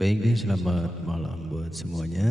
Baik deh, selamat malam buat semuanya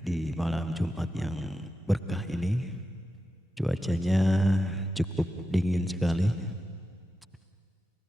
di malam Jumat yang berkah ini. Cuacanya cukup dingin sekali.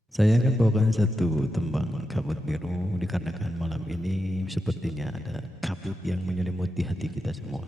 Saya akan bawakan satu tembang kabut biru dikarenakan malam ini sepertinya ada kabut yang menyelimuti hati kita semua.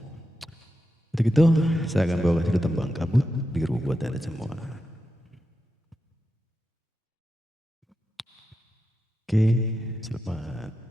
Untuk itu, saya akan bawakan satu tembang kabut biru buat anda semua. Oke, selamat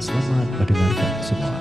selamat mendengarkan semua.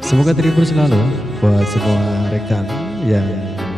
Semoga terhibur selalu buat semua rekan yang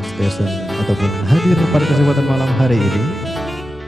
stesen ataupun hadir pada kesempatan malam hari ini.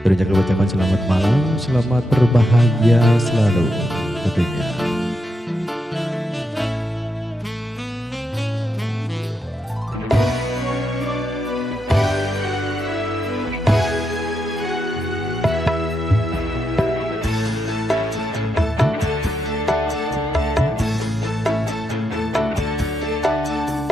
Berucapkan ucapan selamat malam, selamat berbahagia selalu tentunya.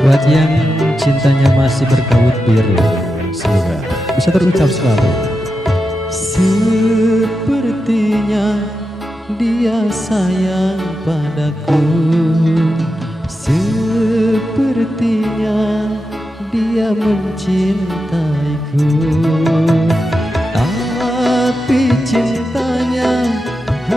Buat yang cintanya masih berkabut biru Semoga bisa terucap selalu. Sepertinya dia sayang padaku. Sepertinya dia mencintaiku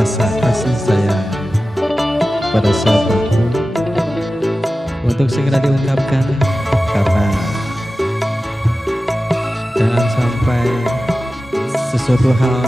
rasa kasih sayang pada sahabatku untuk segera diungkapkan karena jangan sampai sesuatu hal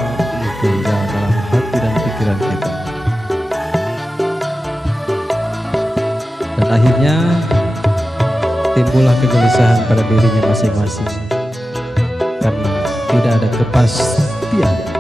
mengganjal dalam hati dan pikiran kita. Dan akhirnya timbullah kegelisahan pada dirinya masing-masing. Karena tidak ada kepastian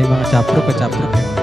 देवन चापरुक चापरुक है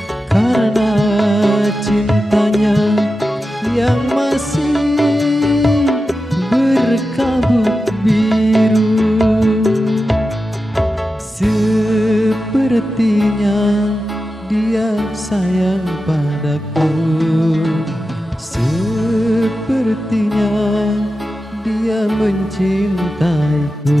mencintaiku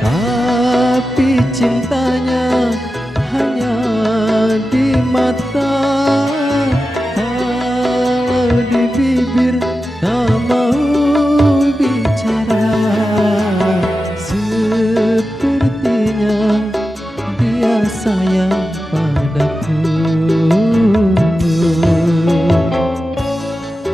Tapi cintanya hanya di mata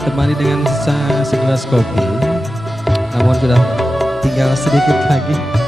ditemani dengan se- segelas kopi. Namun sudah tinggal sedikit lagi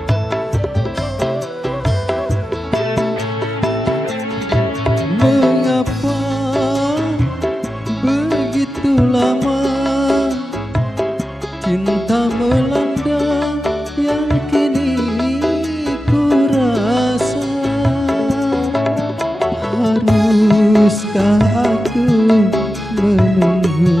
menunggu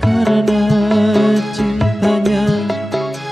Karena cintanya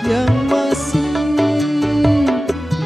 yang masih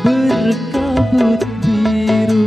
berkabut biru.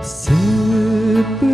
Sepertinya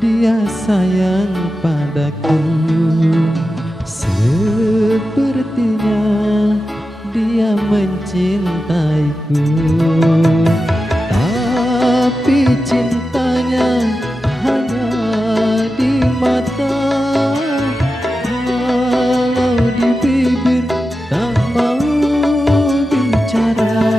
dia sayang padaku. Sepertinya dia mencintaiku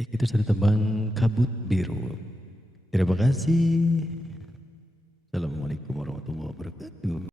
Baik, itu dari tembang Kabut Biru. Terima kasih. Assalamualaikum warahmatullahi wabarakatuh.